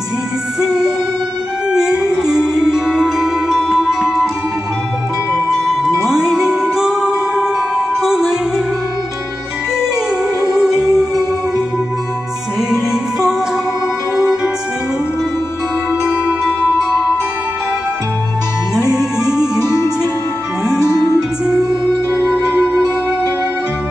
citizen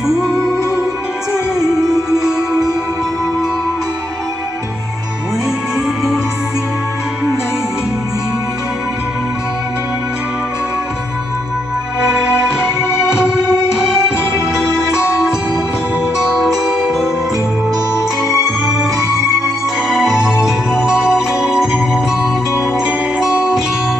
fool.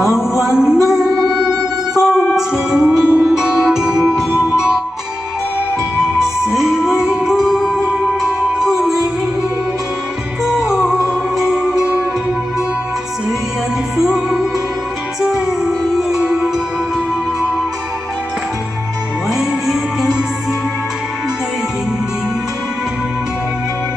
Oh.